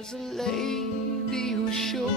There's a lady who's sure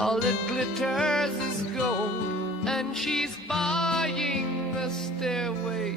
all that glitters is gold, and she's buying the stairway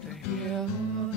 to heaven.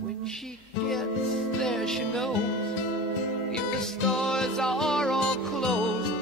When she gets there, she knows if the stores are all closed,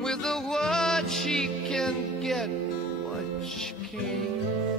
with a word she can get what she came.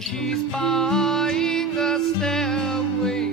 She's buying a stairway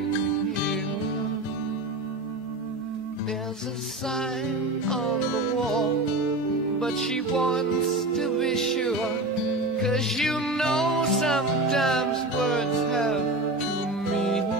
heaven. There's a sign on the wall, but she wants to be sure. Cause you know sometimes words have two meanings.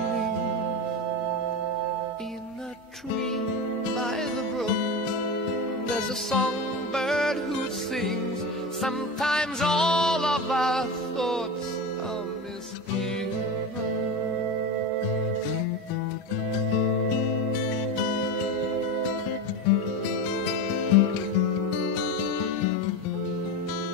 In a tree by the brook, there's a songbird who sings. Sometimes all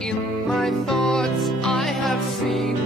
In my thoughts, I have seen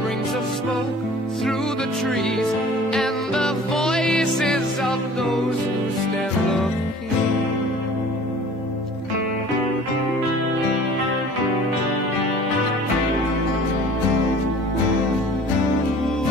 rings of smoke through the trees, and the voices of those who stand looking.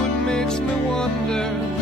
It makes me wonder.